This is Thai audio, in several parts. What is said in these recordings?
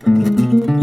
thank you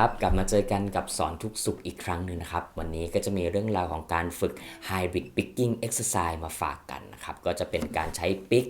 ครับ กลับมาเจอกันกับสอนทุกสุขอีกครั้งหนึ่งนะครับ วันนี้ก็จะมีเรื่องราวของการฝึก Hybrid Picking Exercise มาฝากกันนะครับ ก็จะเป็นการใช้ปิก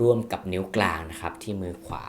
ร่วมกับนิ้วกลางนะครับที่มือขวา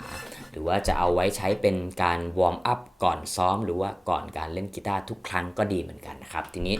หรือว่าจะเอาไว้ใช้เป็นการวอร์มอัพก่อนซ้อม หรือว่าก่อนการเล่นกีตาร์ทุกครั้งก็ดีเหมือนกันนะครับ ทีนี้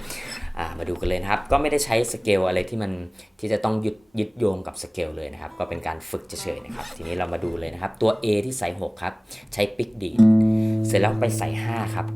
มาดูกันเลยนะครับ ก็ไม่ได้ใช้สเกลอะไรที่มันที่จะต้องยึดยึดโยงกับสเกลเลยนะครับ ก็เป็นการฝึกเฉยๆนะครับ ทีนี้เรามาดูเลยนะครับ ตัว A ที่ใส่6ครับ ใช้ปิกดีด เสร็จแล้วไปใส่ 5 ครับ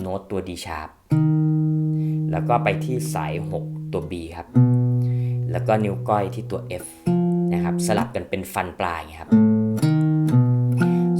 โน้ตตัว D sharp แล้วก็ไปที่สาย 6 ตัว B ครับ แล้วก็นิ้วก้อยที่ตัว F นะครับ สลับกันเป็นฟันปลายครับ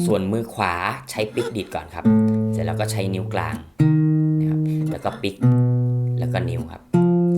ส่วนมือขวาใช้ปิกดีดก่อนครับ เสร็จแล้วก็ใช้นิ้วกลางนะครับ แล้วก็ปิก แล้วก็นิ้วครับ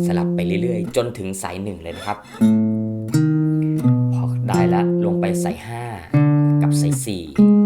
สลับไปเรื่อยๆ จนถึงสายหนึ่งเลยนะครับ พอได้ละลงไปสาย 5 กับสาย 4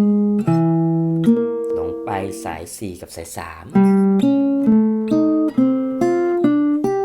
สาย 4 กับสาย 3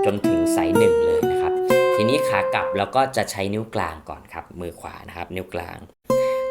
จนถึงสาย 1 เลยนะครับ ทีนี้ขากลับเราก็จะใช้นิ้วกลางก่อนครับ มือขวานะครับ นิ้วกลาง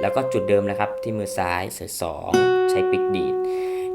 แล้วก็จุดเดิมนะครับที่มือซ้ายสาย 2 ใช้ปิกดีด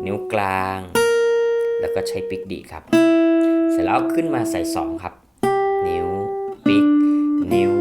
นิ้วกลาง แล้วก็ใช้ปิกดีดครับ เสร็จแล้วขึ้นมาสาย 2 ครับ นิ้วปิกนิ้ว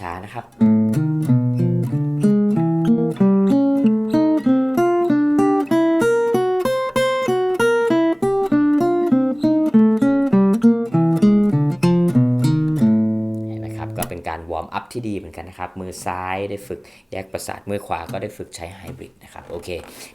ช้าๆนะครับ เห็นไหมครับ ก็เป็นการวอร์มอัพที่ดีเหมือนกันนะครับ มือซ้ายได้ฝึกแยกประสาท มือขวาก็ได้ฝึกใช้ไฮบริดนะครับ โอเค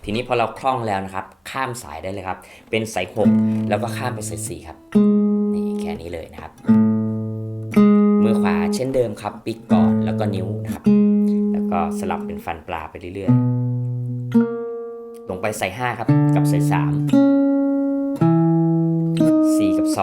ทีนี้พอเราคล่องแล้วนะครับ ข้ามสายได้เลยครับ เป็นสาย 6 แล้วก็ข้ามไปสาย 4 ครับ นี่แค่นี้เลยนะครับ มาเช่นเดิมครับ ปิกก่อนแล้วก็นิ้วนะครับ แล้วก็สลับเป็นฟันปลาไปเรื่อยๆ ลงไปใส่ 5 ครับ กับใส่ 3 4 กับ 2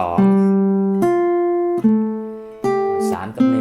3 กับ 1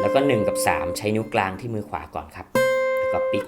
แล้วก็ 1 กับ 3 ใช้นิ้วกลางที่มือขวาก่อนครับ แล้วก็ปิก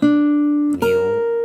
นิ้ว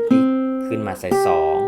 ปิกขึ้นมาใส่ 2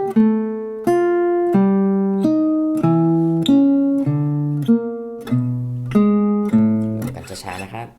นะครับ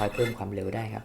ค่อยๆเพิ่มความเร็วได้ครับ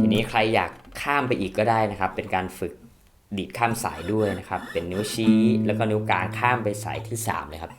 ทีนี้ใครอยากข้ามไปอีกก็ได้นะครับ เป็นการฝึกดีดข้ามสายด้วยนะครับ เป็นนิ้วชี้แล้วก็นิ้วกลางข้ามไปสายที่ 3 เลยครับ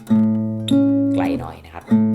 ไกลหน่อยนะครับ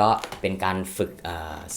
ก็เป็นการฝึก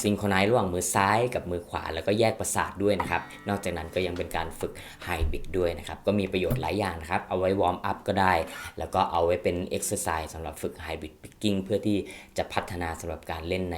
ซิงโครไนซ์ระหว่างมือซ้ายกับมือขวา แล้วก็แยกประสาทด้วยนะครับ นอกจากนั้นก็ยังเป็นการฝึกไฮบริดด้วยนะครับ ก็มีประโยชน์หลายอย่างนะครับ เอาไว้วอร์มอัพก็ได้ แล้วก็เอาไว้เป็นเอ็กซ์ไซส์สำหรับฝึกไฮบริดพิกกิ้งเพื่อที่จะพัฒนาสำหรับการเล่นใน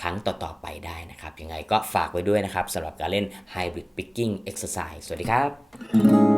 ครั้งต่อๆไปได้นะครับยังไงก็ฝากไว้ด้วยนะครับสำหรับการเล่นไฮบริดพิกกิ้งเอ็กซ์ไซส์สวัสดีครับ